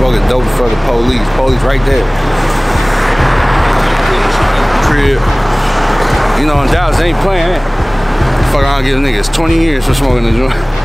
Smoking dope for the police. Police right there. Crib. You know, in Dallas, they ain't playing it. Fuck around give a niggas 20 years for smoking the joint.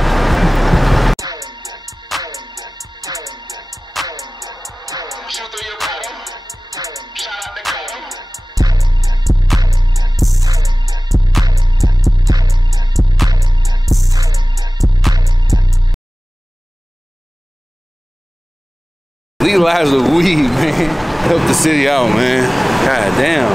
Legalize the weed, man. Help the city out, man. God damn.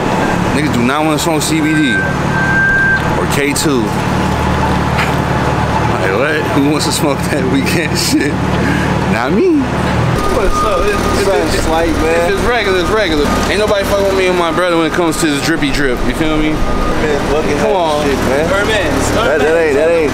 Niggas do not want to smoke CBD or K2. Like, what? Who wants to smoke that weekend shit? Not me. What's up? It's, it's, it's, slight, if it's regular, it's regular. Ain't nobody fucking with me and my brother when it comes to this drippy drip. You feel me? Man, looking Come on. shit, man. Herman. That, that ain't that ain't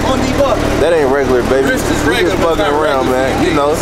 that ain't regular, baby. This is We regular, just but fucking around, regular. man. You know,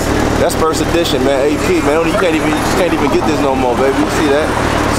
that's first edition, man. AP, man. You can't even you can't even get this no more, baby. You see that?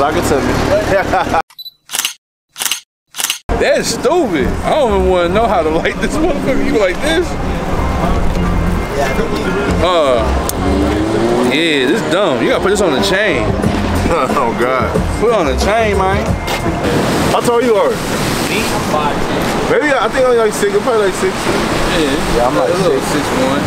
Sock it to me. That's stupid. I don't even want to know how to light this motherfucker. You like this? Uh, yeah, this dumb. You gotta put this on the chain. oh God. Put it on the chain, man. How tall you are? Maybe I think I'm like six. I'm probably like six. Yeah, Yeah, I'm like a little six. six one.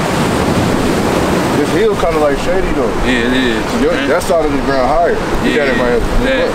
This heel kind of like shady though. Yeah, it is. Your, man. that side of the ground higher. You got it right Yeah.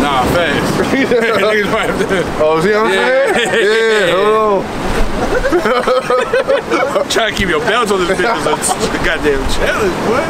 Nah, fast. Niggas might have to. Oh, see what I'm Yeah. saying? Yeah, hold on. Try to keep your belt on this bitch. It's a goddamn challenge, boy.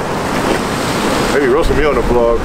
Maybe roasting me on the vlogs.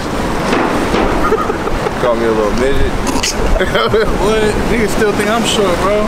Call me a little midget. What? Niggas still think I'm short, bro.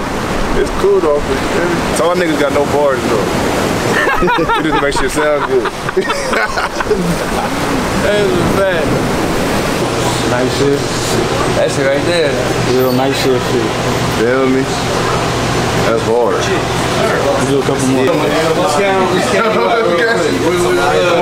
It's cool though. Some of niggas got no bars though. it just makes shit sound good. That's a fact. Nice shit. That's it right there. Real nice shit shit. Feel me? That's hard. We do a couple more.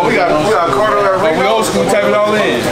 We got we got Carter and we old school, type it all in.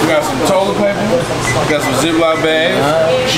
We got some toilet paper, we got some Ziploc bags.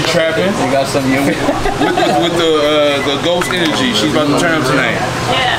She trapping You got some you with, with, with the uh, the ghost energy. She's about to turn up tonight.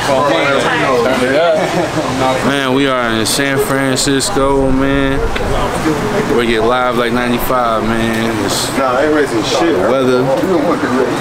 For Monday. Man, we are in San Francisco, man. We get live like 95, man. It's Nah, I ain't racing shit. bro. weather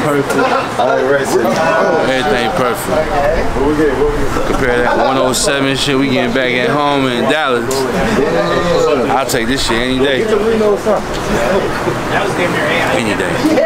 Perfect. I ain't racing. everything perfect. What we get? What we get? Compare that 107 shit we getting back at home in Dallas. I'll take this shit any day. Any day.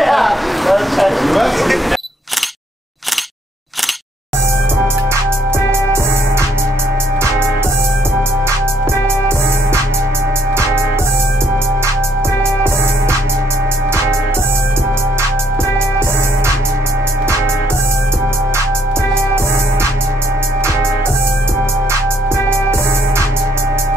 I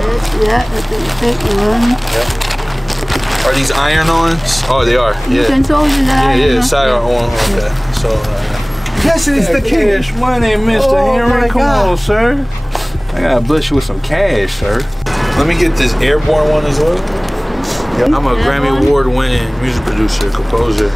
right there. Yep. Yeah, that's a big one. Are these iron ons? Oh, they are. You Yeah. can solve that. Yeah, yeah, side on. Okay. So, uh, Yes, it is the cash money, Mr. Oh, Henry. my Come God. on, sir. I gotta bless you with some cash, sir. Let me get this airborne one as well. I'm a Grammy Award winning music producer, composer.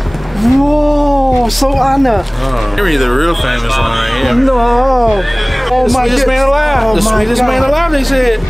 Whoa, so honor. Uh, Henry, the real famous one right here. No. Oh the my sweetest God. man alive. Oh the my sweetest man God. alive. They said,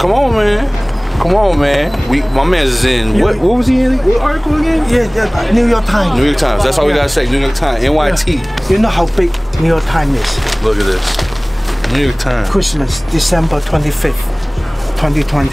"Come on, man. Come on, man. We, my man's is in. What? What was he in? What article again? Yeah, yeah, New York Times. New York Times. That's all we gotta say. New York Times. NYT. You know how big New York Times is? Look at this. New York Times. Christmas, December 25th, 2020.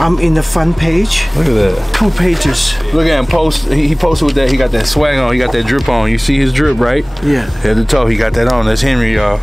I'm in the front page, Look at that. two pages. Look at him post. He, he posted with that. He got that swag on. He got that drip on. You see his drip, right? Yeah, Head to toe. He got that on. That's Henry, y'all.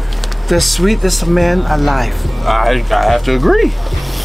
the sweetest man alive. I I have to agree.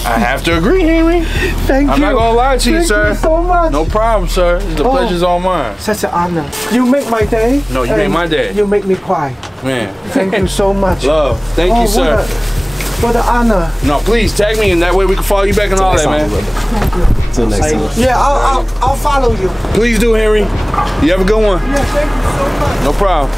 I have to agree, Henry. Thank you. I'm you. not gonna lie to you, Thank sir. you so much. No problem, sir. The Oh. pleasure's all mine. Such an honor. You make my day. No, you made and my day. You make me cry. Man, Thank you so much. love. Thank oh, you, sir. What a, what an honor. No, please tag me, and that way we can follow you back and all that, man. Till next time. Yeah, I'll, I'll, I'll follow you. Please do, Henry. You have a good one. Yeah, thank you so much. No problem.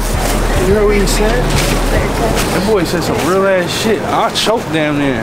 You heard what he said? That boy said some real ass shit. I choked damn near.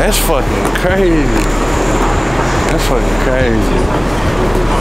That's fucking crazy. That's fucking crazy.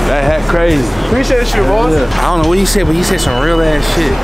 That hat crazy. Appreciate you, boss. I don't know what he said, but he said some real ass shit.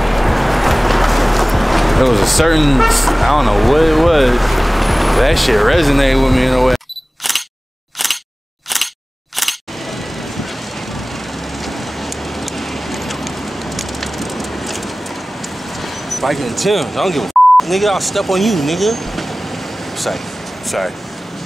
There was a certain, I don't know what it was. That shit resonated with me in a way. Biking and Tim's. I don't give a f- nigga. I'll step on you, nigga. Sorry, sorry.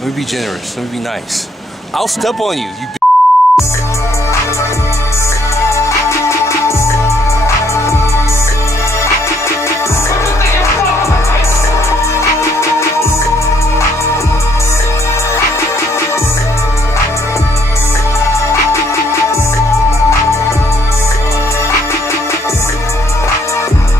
Let me be generous. Let me be nice. I'll step on you. You.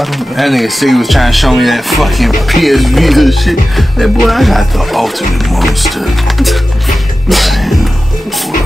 That nigga Siggy was trying to show me that fucking PS Vita shit. That boy, I got the ultimate monster. Damn, boy.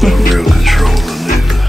A real controller, nigga.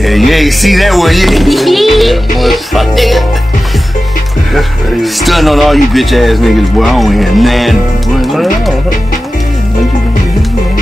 Yeah, you ain't see that one yet. Fuck nigga. Stunning on all you bitch ass niggas, boy. I don't hear nan.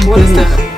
What is that?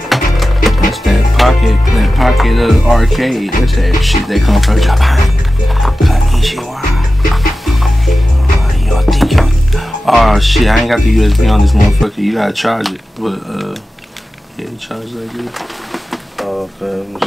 That pocket, that pocket of arcade. That's that shit that come from Japan. Konnichiwa. Oh, you think you- shit, I ain't got the USB on this motherfucker. You gotta charge it. But uh yeah, charge it like this. Oh, fam.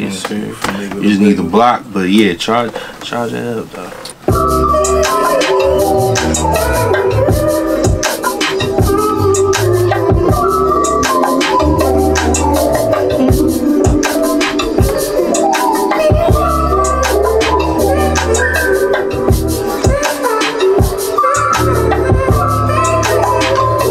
Yes, sir. You just need the block, but yeah, charge charge that up though.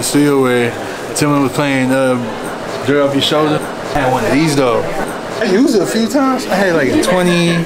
the studio where Timon was playing uh, Dirt Off Your Shoulder. I had one of these though. I used it a few times. I had like a 20,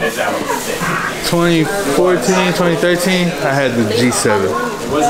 2014, 2013, I had the G7.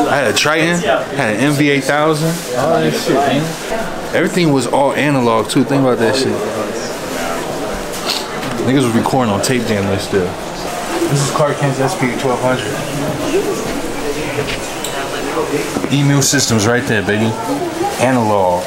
I had a Triton, I had an MV8000, all that shit, man. Everything was all analog too, think about that shit. Niggas was recording on tape damn near still. This is Clark Kent's SP1200. Emu systems right there, baby. Analog.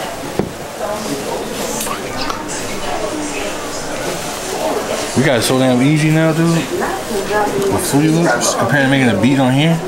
We got it so damn easy now, dude. With Fruity Loops, compared to making a beat on here.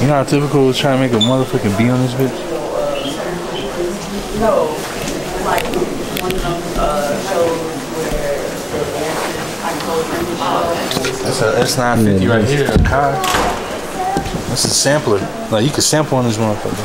You know how typical it's trying to make a motherfucking beat on this bitch? No. Like one of uh, shows where the I told. That's a S950 right here, Akai. That's a sampler. Like you can sample on this motherfucker.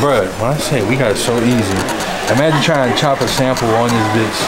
Bruh, when I say we got it so easy. Imagine trying to chop a sample on this bitch.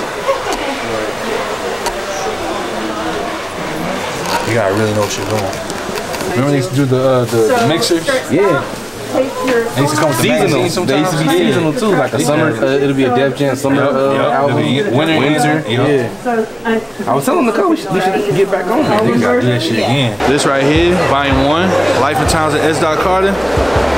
You gotta really know what you're doing. Remember they used to do the uh, the, the mixers? Yeah. They used to come with Seasonal. magazine They used to be sometimes. seasonal too. Like a summer, uh, it'll be a Def Jam summer uh, Yep, album. be winter, winter. yep. Yeah. I was telling Nicole we should, we should get back on it. Niggas gotta do that shit again. This right here, volume one, Life and Times of S. Dot Carter.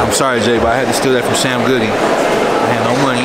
I'm sorry, Jay, but I had to steal that from Sam Goody. I had no money.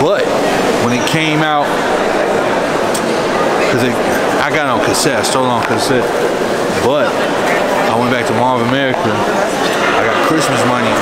But when it came out, because I got it on cassette, I stole it on cassette. But I went back to Mall of America. I got Christmas money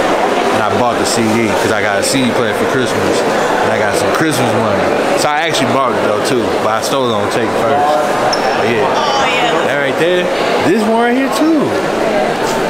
and I bought the CD because I got a CD player for Christmas and I got some Christmas money. So I actually bought it though too, but I stole it on tape first. But yeah, oh, that right there, this one right here too.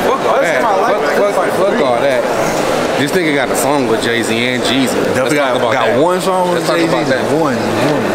Fuck all that. Fuck, fuck, fuck all that. This nigga got a song with Jay Z and Jeezy. Let's got, talk about got that. one song with Jay Z, about that. one, one,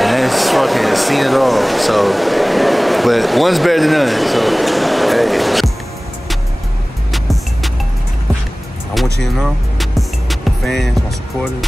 and that's fucking seen it all. So, but one's better than none. So, hey. You know, my fans, my supporters,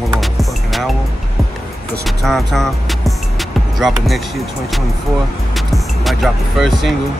working on a fucking album. For some time, time. We'll drop it next year, 2024. Might drop the first single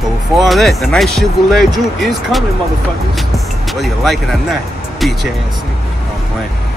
But before all that, the nice Chevrolet Juke is coming, motherfuckers. Whether you like it or not, bitch ass nigga. I'm playing.